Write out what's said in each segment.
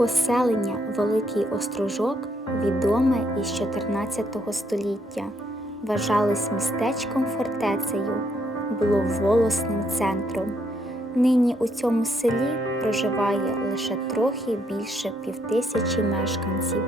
Поселення Великий Острожок відоме із 14 століття. Вважалось містечком фортецею, було волосним центром. Нині у цьому селі проживає лише трохи більше півтисячі мешканців.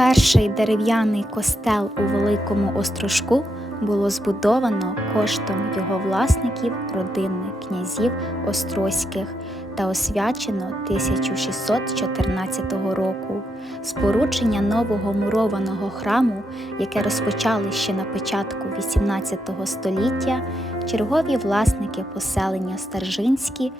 Перший дерев'яний костел у Великому Острожку було збудовано коштом його власників родини князів Острозьких та освячено 1614 року. Спорудження нового мурованого храму, яке розпочали ще на початку XVIII століття, чергові власники поселення Старжинські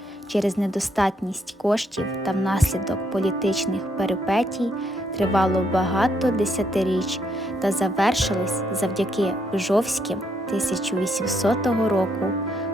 через недостатність коштів та внаслідок політичних перипетій тривало багато десятиріч та завершилось завдяки Жовським 1800 року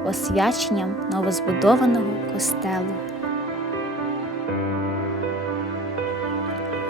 освяченням новозбудованого костелу.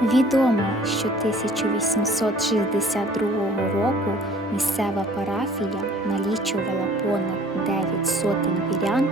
Відомо, що 1862 року місцева парафія налічувала понад 9 сотень вірян,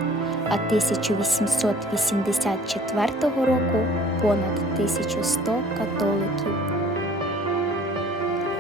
а 1884 року понад 1100 католиків.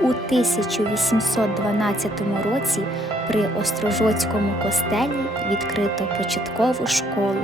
У 1812 році при Острожоцькому костелі відкрито початкову школу.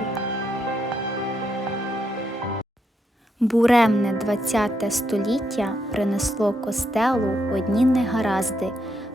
Буремне ХХ століття принесло костелу одні негаразди.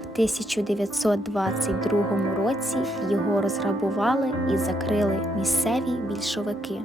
В 1922 році його розграбували і закрили місцеві більшовики.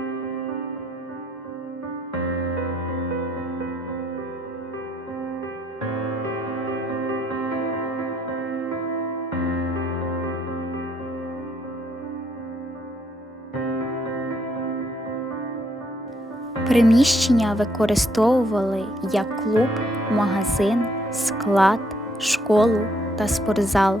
Приміщення використовували як клуб, магазин, склад, школу та спортзал,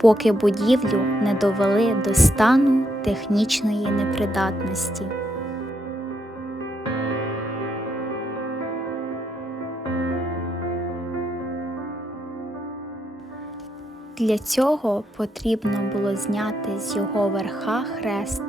поки будівлю не довели до стану технічної непридатності. Для цього потрібно було зняти з його верха хрест.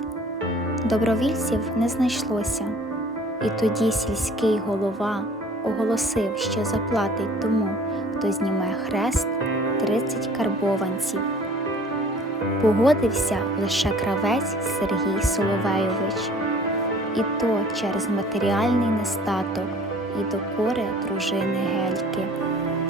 Добровільців не знайшлося. І тоді сільський голова оголосив, що заплатить тому, хто зніме хрест 30 карбованців. Погодився лише кравець Сергій Соловейович, і то через матеріальний нестаток і докори дружини Гельки.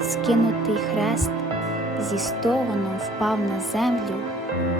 Скинутий хрест зі стогоном впав на землю,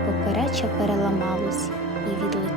попереча переламалось і відлетіло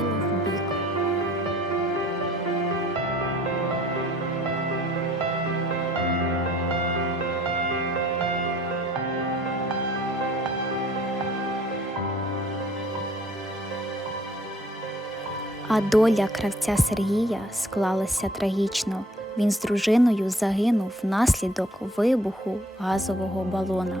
А доля кравця Сергія склалася трагічно. Він з дружиною загинув внаслідок вибуху газового балона.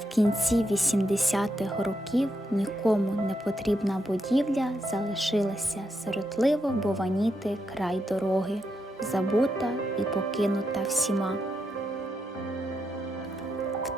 В кінці 80-х років нікому не потрібна будівля залишилася сиротливо бованіти край дороги, забута і покинута всіма.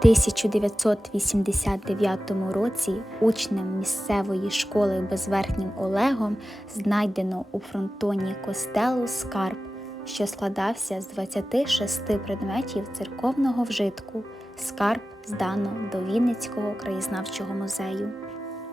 В 1989 році учнем місцевої школи безверхнім Олегом знайдено у фронтоні костелу скарб, що складався з 26 предметів церковного вжитку. Скарб здано до Вінницького краєзнавчого музею.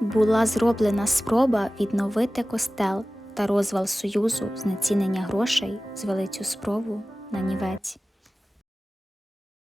Була зроблена спроба відновити костел та розвал Союзу знецінення грошей звели цю спробу на нівець.